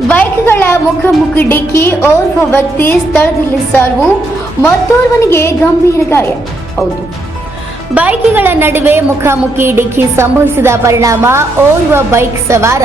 ಬೈಕ್ಗಳ ಮುಖಾಮುಖಿ ಡಿಕ್ಕಿ ಓರ್ವ ವ್ಯಕ್ತಿ ಸ್ಥಳದಲ್ಲಿ ಸಾವು, ಮತ್ತೋರ್ವನಿಗೆ ಗಂಭೀರ ಗಾಯ. ಹೌದು. ಬೈಕ್ಗಳ ನಡುವೆ ಮುಖಾಮುಖಿ ಡಿಕ್ಕಿ ಸಂಭವಿಸಿದ ಪರಿಣಾಮ ಓರ್ವ ಬೈಕ್ ಸವಾರ.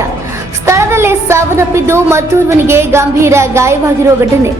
ಸ್ಥಳದಲ್ಲೇ ಸಾವನ್ನಪ್ಪಿದ್ದು ಮತ್ತೋರ್ವನಿಗೆ ಗಂಭೀರ ಗಾಯವಾಗಿರುವ ಘಟನೆ.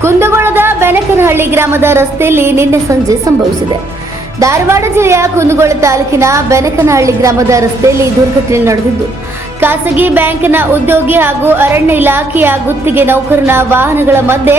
ಕುಂದಗೋಳದ ಬೆನಕನಹಳ್ಳಿ ಗ್ರಾಮದ ರಸ್ತೆಯಲ್ಲಿ ನಿನ್ನೆ ಸಂಜೆ ಸಂಭವಿಸಿದೆ. ಧಾರವಾಡ ಜಿಲ್ಲೆಯ ಕುಂದಗೋಳ ತಾಲೂಕಿನ ಬೆನಕನಹಳ್ಳಿ ಗ್ರಾಮದ ರಸ್ತೆಯಲ್ಲಿ ದುರ್ಘಟನೆ ನಡೆದಿದ್ದು ಖಾಸಗಿ ಬ್ಯಾಂಕ್ನ ಉದ್ಯೋಗಿ ಹಾಗೂ ಅರಣ್ಯ ಇಲಾಖೆಯ ಗುತ್ತಿಗೆ ನೌಕರನ ವಾಹನಗಳ ಮಧ್ಯೆ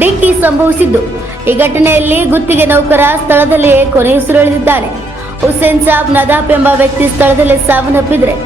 ಡಿಕ್ಕಿ ಸಂಭವಿಸಿದ್ದು. ಈ ಘಟನೆಯಲ್ಲಿ ಗುತ್ತಿಗೆ ನೌಕರ ಸ್ಥಳದಲ್ಲಿಯೇ ಕೊನೆಯುಸಿರೆಳೆದಿದ್ದಾನೆ ಹುಸೇನ್ ಸಾಬ್ ನದಾಫ್ ಎಂಬ ವ್ಯಕ್ತಿ ಸ್ಥಳದಲ್ಲೇ ಸಾವನ್ನಪ್ಪಿದ್ರೆ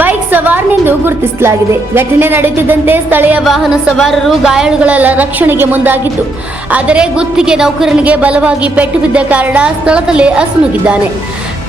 ಬೈಕ್ ಸವಾರನೆಂದು ಗುರುತಿಸಲಾಗಿದೆ. ಘಟನೆ ನಡೆಯುತ್ತಿದ್ದಂತೆ ಸ್ಥಳೀಯ ವಾಹನ ಸವಾರರು ಗಾಯಾಳುಗಳ ರಕ್ಷಣೆಗೆ ಮುಂದಾಗಿದ್ದು, ಆದರೆ ಗುತ್ತಿಗೆ ನೌಕರನಿಗೆ ಬಲವಾಗಿ ಪೆಟ್ಟು ಬಿದ್ದ ಕಾರಣ ಸ್ಥಳದಲ್ಲೇ ಅಸುನೀಗಿದ್ದಾನೆ.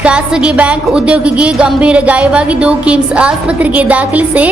ಖಾಸಗಿ ಬ್ಯಾಂಕ್ ಉದ್ಯೋಗಿಗೆ ಗಂಭೀರ ಗಾಯವಾಗಿದ್ದು ಕಿಮ್ಸ್ ಆಸ್ಪತ್ರೆಗೆ ದಾಖಲಿಸಿ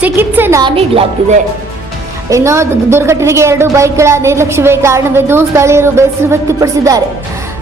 ಚಿಕಿತ್ಸೆನ ನೀಡಲಾಗ್ತಿದೆ. ಇನ್ನು ದುರ್ಘಟನೆಗೆ ಎರಡು ಬೈಕ್ಗಳ ನಿರ್ಲಕ್ಷ್ಯವೇ ಕಾರಣವೆಂದು ಸ್ಥಳೀಯರು ಬೇಸರ ವ್ಯಕ್ತಪಡಿಸಿದ್ದಾರೆ.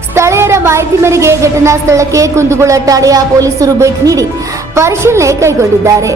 ಸ್ಥಳೀಯರ ಮಾಹಿತಿ ಮೇರೆಗೆ ಘಟನಾ ಸ್ಥಳಕ್ಕೆ ಕುಂದಗೋಳ ಠಾಣೆಯ ಪೊಲೀಸರು ಭೇಟಿ ನೀಡಿ ಪರಿಶೀಲನೆ ಕೈಗೊಂಡಿದ್ದಾರೆ.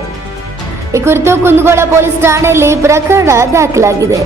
ಈ ಕುರಿತು ಕುಂದಗೋಳ ಪೊಲೀಸ್ ಠಾಣೆಯಲ್ಲಿ ಪ್ರಕರಣ ದಾಖಲಾಗಿದೆ.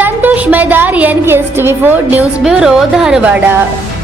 Santosh Maidar N TV four news bureau Dharwad.